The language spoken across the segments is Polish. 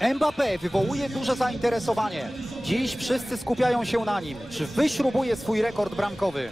Mbappé wywołuje duże zainteresowanie. Dziś wszyscy skupiają się na nim. Czy wyśrubuje swój rekord bramkowy?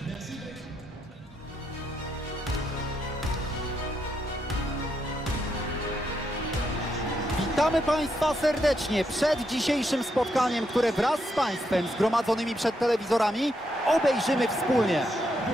Witamy Państwa serdecznie przed dzisiejszym spotkaniem, które wraz z Państwem zgromadzonymi przed telewizorami obejrzymy wspólnie.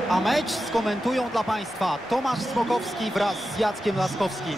A mecz skomentują dla Państwa Tomasz Smokowski wraz z Jackiem Laskowskim.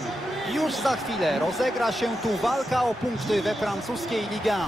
Już za chwilę rozegra się tu walka o punkty we francuskiej Ligue 1.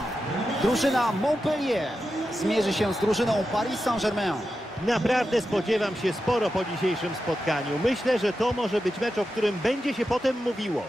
Drużyna Montpellier zmierzy się z drużyną Paris Saint-Germain. Naprawdę spodziewam się sporo po dzisiejszym spotkaniu. Myślę, że to może być mecz, o którym będzie się potem mówiło.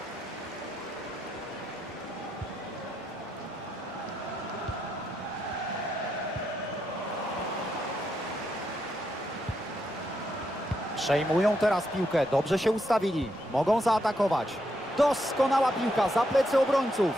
Przejmują teraz piłkę, dobrze się ustawili, mogą zaatakować. Doskonała piłka za plecy obrońców.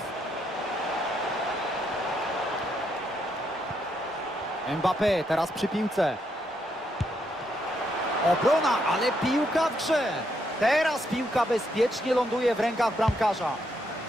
Mbappé teraz przy piłce. Obrona, ale piłka w grze. Teraz piłka bezpiecznie ląduje w rękach bramkarza.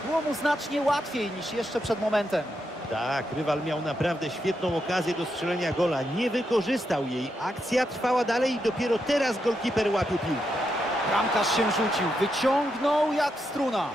Było mu znacznie łatwiej niż jeszcze przed momentem. Tak, rywal miał naprawdę świetną okazję do strzelenia gola. Nie wykorzystał jej. Akcja trwała dalej i dopiero teraz golkiper łapił piłkę. Bramkarz się rzucił, wyciągnął jak struna.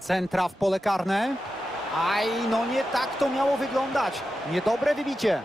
Centra w pole karne. Aj, no nie tak to miało wyglądać. Niedobre wybicie.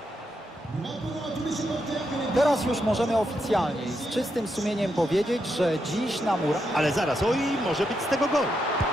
Teraz już możemy oficjalnie i z czystym sumieniem powiedzieć, że dziś na mur Ale zaraz, oj, może być z tego gol.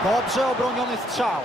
dobrze obroniony strzał.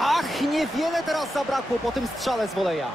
Ach, niewiele teraz zabrakło po tym strzale z woleja.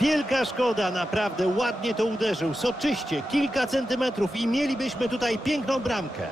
Wielka szkoda, naprawdę ładnie to uderzył. Soczyście, kilka centymetrów i mielibyśmy tutaj piękną bramkę.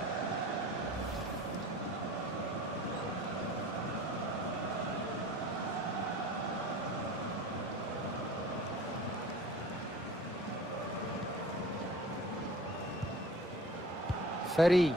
Ferry.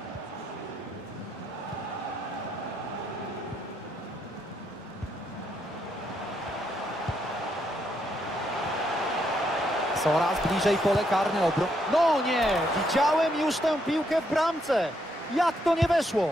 Coraz bliżej pole karne obro... No nie, widziałem już tę piłkę w bramce. Jak to nie weszło?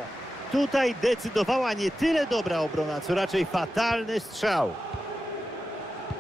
Tutaj decydowała nie tyle dobra obrona, co raczej fatalny strzał.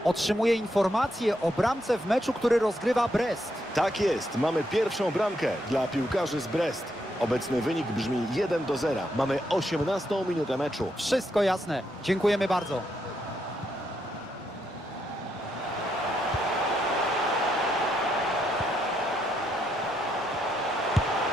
Otrzymuje informację o bramce w meczu, który rozgrywa Brest. Tak jest, mamy pierwszą bramkę dla piłkarzy z Brest. Obecny wynik brzmi 1 do 0. Mamy 18 minutę meczu. Wszystko jasne. Dziękujemy bardzo.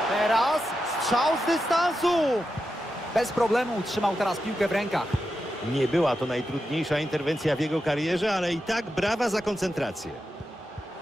Teraz strzał z dystansu. Bez problemu utrzymał teraz piłkę w rękach. Nie była to najtrudniejsza interwencja w jego karierze, ale i tak brawa za koncentrację.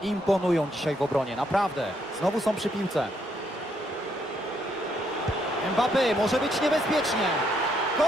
Imponują dzisiaj w obronie, naprawdę. Znowu są przy piłce. Mbappé może być niebezpiecznie. Gol!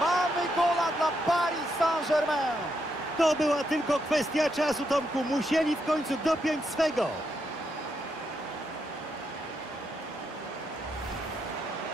Mamy gola dla Paris Saint-Germain. To była tylko kwestia czasu, Tomku. Musieli w końcu dopiąć swego.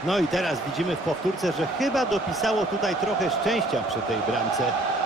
No i teraz widzimy w powtórce, że chyba dopisało tutaj trochę szczęścia przy tej bramce.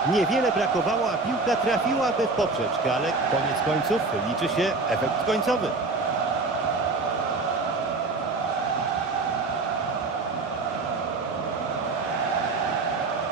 Niewiele brakowało, a piłka trafiłaby w poprzeczkę, ale koniec końców liczy się efekt końcowy.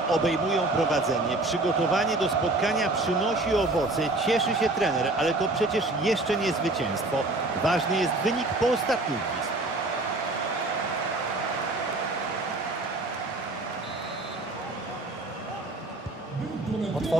Obejmują prowadzenie. Przygotowanie do spotkania przynosi owoce. Cieszy się trener, ale to przecież jeszcze nie zwycięstwo. Ważny jest wynik po ostatnim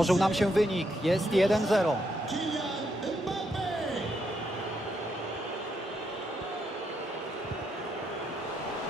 Otworzył nam się wynik. Jest 1-0.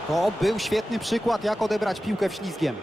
To był świetny przykład, jak odebrać piłkę w ślizgiem.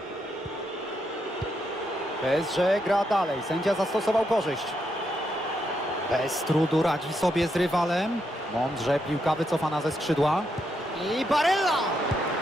PSG gra dalej. Sędzia zastosował korzyść. Bez trudu radzi sobie z rywalem. Mądrze piłka wycofana ze skrzydła. I Barella!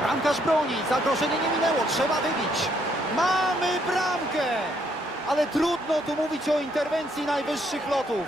Bramkarz broni. Zagrożenie nie minęło. Trzeba wybić. Mamy bramkę! ale trudno tu mówić o interwencji najwyższych lotów.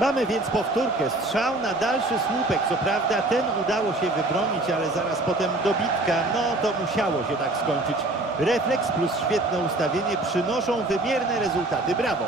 Mamy więc powtórkę, strzał na dalszy słupek, co prawda ten udało się wybronić, ale zaraz potem dobitka, no to musiało się tak skończyć. Refleks plus świetne ustawienie przynoszą wymierne rezultaty, brawo.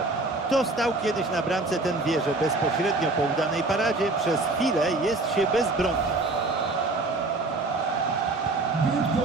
Kto stał kiedyś na bramce, ten wie, że bezpośrednio po udanej paradzie przez chwilę jest się bezbronny.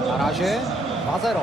Na razie 2-0.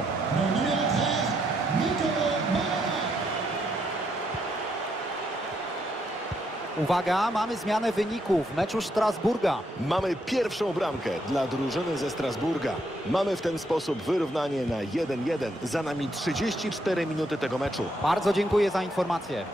Uwaga, mamy zmianę wyniku w meczu Strasburga. Mamy pierwszą bramkę dla drużyny ze Strasburga. Mamy w ten sposób wyrównanie na 1-1. Za nami 34 minuty tego meczu. Bardzo dziękuję za informację.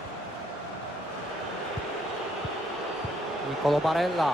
Nicolo Barella.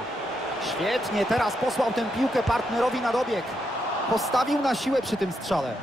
Świetnie, teraz posłał tę piłkę partnerowi na dobieg. Postawił na siłę przy tym strzale.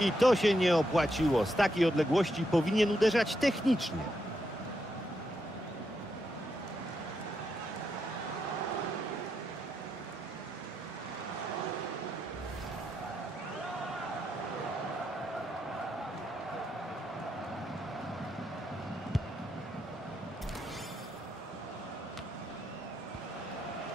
I to się nie opłaciło. Z takiej odległości powinien uderzać technicznie.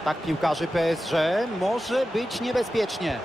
Atak piłkarzy PSG może być niebezpiecznie.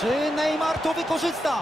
Czy Neymar to wykorzysta?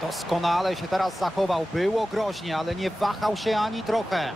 Doskonale się teraz zachował. Było groźnie, ale nie wahał się ani trochę.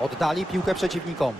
Oddali piłkę przeciwnikom.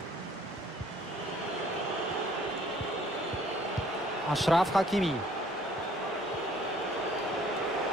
Ashraf Hakimi.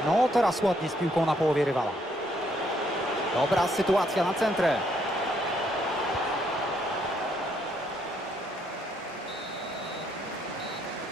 No, teraz ładnie z piłką na połowie rywala. Dobra sytuacja na centrę.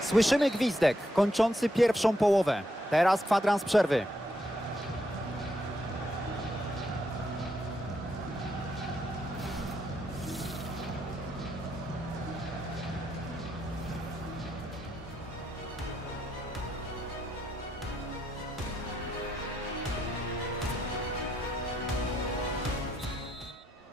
Słyszymy gwizdek kończący pierwszą połowę. Teraz kwadrans przerwy.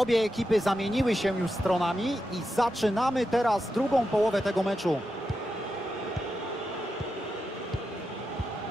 Obie ekipy zamieniły się już stronami i zaczynamy teraz drugą połowę tego meczu.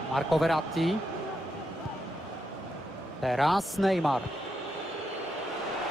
Marco Verratti. Teraz Neymar.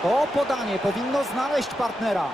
To podanie powinno znaleźć partnera.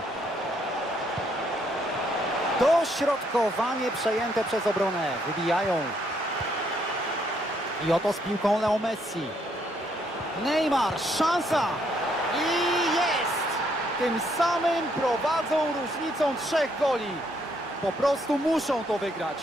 Dośrodkowanie przejęte przez obronę. Wybijają. I oto z piłką Leo Messi. Neymar, szansa! I! Tym samym prowadzą różnicą trzech goli. Po prostu muszą to wygrać.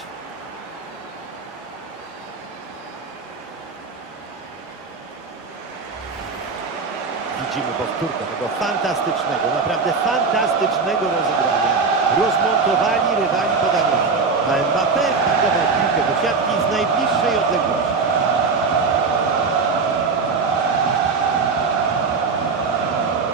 Widzimy powtórkę tego fantastycznego, naprawdę fantastycznego rozegrania. Rozmontowali rywali podaniami. A Mbappé wpakował piłkę do siatki z najbliższej odległości.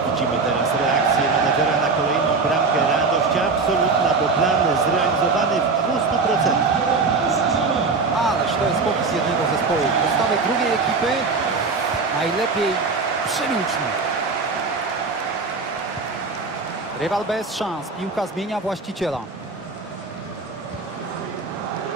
Widzimy teraz plan zrealizowany w 200%. Ależ to jest popis jednego zespołu. Postawę drugiej ekipy najlepiej przymilczmy. Rywal bez szans. Piłka zmienia właściciela.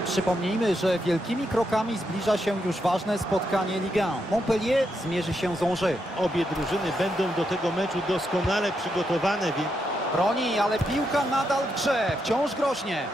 Przypomnijmy, że wielkimi krokami zbliża się już ważne spotkanie Ligue 1. Montpellier zmierzy się z Angers. Obie drużyny będą do tego meczu doskonale przygotowane, więc Broni, ale piłka nadal w grze. Wciąż groźnie.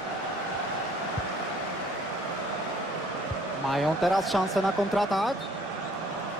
Mają teraz szansę na kontratak.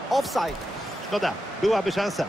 Offside. szkoda, byłaby szansa.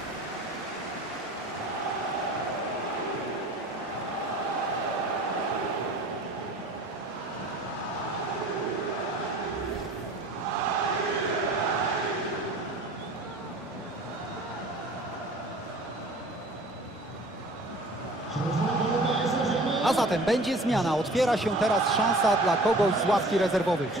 Zatem będzie zmiana. Otwiera się teraz szansa dla kogoś z ławki rezerwowych.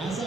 A sa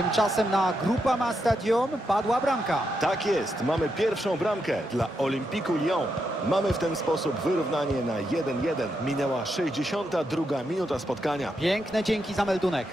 Tymczasem na Grupama Stadium padła bramka. Tak jest, mamy pierwszą bramkę dla Olympiku Lyon. Mamy w ten sposób wyrównanie na 1-1. Minęła 62 minuta spotkania. Piękne dzięki za meldunek.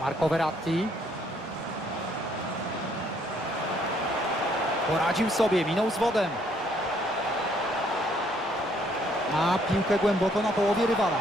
Marco Verratti. Poradził sobie, minął z wodem. Ma piłkę głęboko na połowie rywala.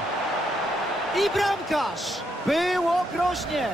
I bramkarz! Było groźnie!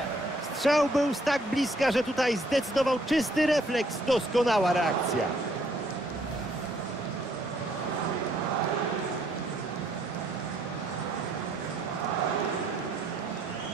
Strzał był z tak bliska, że tutaj zdecydował czysty refleks. Doskonała reakcja.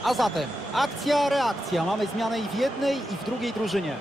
A zatem akcja, reakcja. Mamy zmianę i w jednej, i w drugiej drużynie.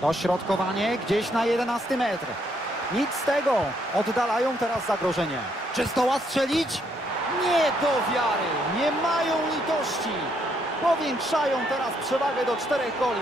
Dośrodkowanie gdzieś na 11 metr. Nic z tego. Oddalają teraz zagrożenie. Czy zdoła strzelić? Nie do wiary. Nie mają litości. Powiększają teraz przewagę do czterech goli.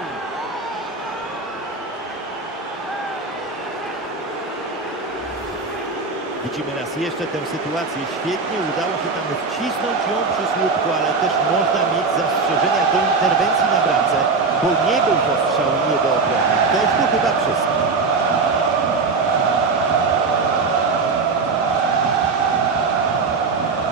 Widzimy raz jeszcze tę sytuację. Świetnie udało się tam wcisnąć ją przy słupku, ale też można mieć zastrzeżenia do interwencji na bramce, bo nie był to strzał nie do obrony. Ktoś tu chyba przystał.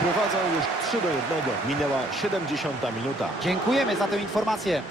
Prowadzą już 3 do 1. Minęła 70 minuta. Dziękujemy za tę informację.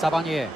Sabanie.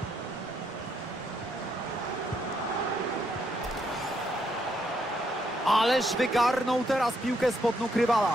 Ależ wygarnął teraz piłkę spod nóg rywala.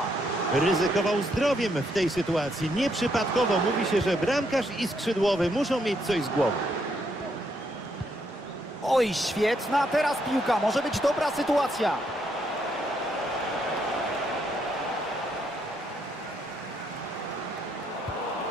Ryzykował zdrowiem w tej sytuacji. Nieprzypadkowo mówi się, że bramkarz i skrzydłowy muszą mieć coś z głowy. Oj, świetna teraz piłka. Może być dobra sytuacja.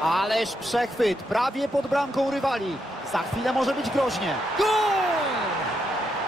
Ależ przechwyt, prawie pod bramką rywali. Za chwilę może być groźnie. Gol!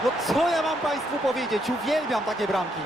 No co ja mam Państwu powiedzieć? Uwielbiam takie bramki.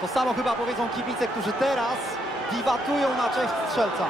To samo chyba powiedzą kibice, którzy teraz wiwatują na cześć strzelca.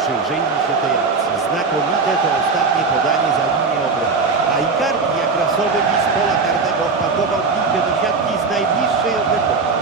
Przyjrzyjmy się tej akcji. Znakomite to ostatnie podanie za linię obrony. A Icardi jak rasowy lis pola karnego wpakował piłkę do siatki z najbliższej odległości.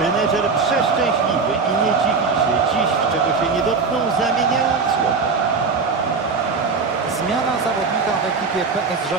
Menedżer przeszczęśliwy i nie dziwi się dziś, czego się nie dotknął, zamieniając słowo. Zmiana zawodnika w ekipie PSG.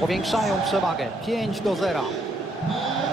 Powiększają przewagę 5 do 0.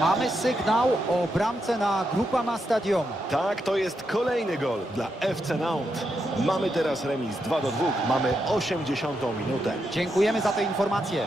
Mamy sygnał o bramce na Grupama Stadium. Tak, to jest kolejny gol dla FC Nantes. Mamy teraz remis 2 do 2. Mamy 80 minutę. Dziękujemy za tę informację.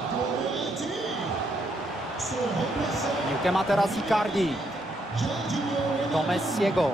Piłkę ma teraz Icardi. Do Messiego.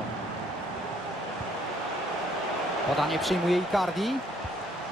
Podanie przyjmuje Icardi.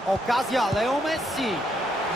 Okazja, Leo Messi.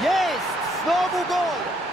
Jest! Znowu gol!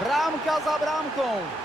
Bramka za bramką.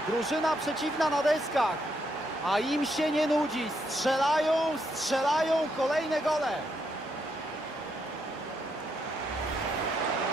Drużyna przeciwna na deskach. A im się nie nudzi. Strzelają, strzelają kolejne gole.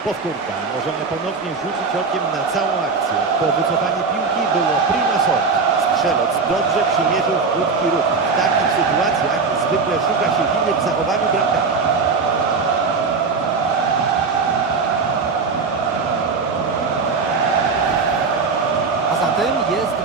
Powtórka. Możemy ponownie rzucić okiem na całą akcję. Po wycofaniu piłki było prima sort. Strzelec dobrze przymierzył w krótki ruch. W takich sytuacjach zwykle szuka się winy w zachowaniu bramkarza.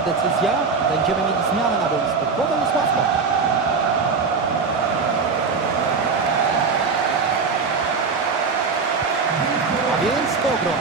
Decyzja, będziemy mieli zmianę na boisku. Potem jest ławka. A więc pogrom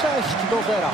6 do 0.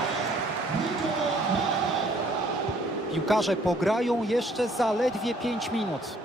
Piłkarze pograją jeszcze zaledwie 5 minut.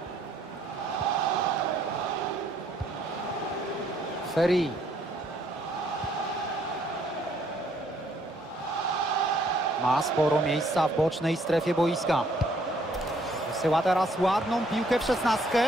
Ferry. Ma sporo miejsca w bocznej strefie boiska. Wysyła teraz ładną piłkę w szesnastkę.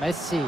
Messi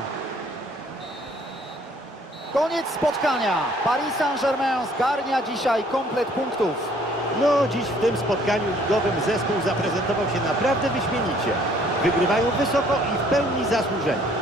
Koniec spotkania. Paris Saint-Germain zgarnia dzisiaj komplet punktów. No, dziś w tym spotkaniu ligowym zespół zaprezentował się naprawdę wyśmienicie. Wygrywają wysoko i w pełni zasłużenie.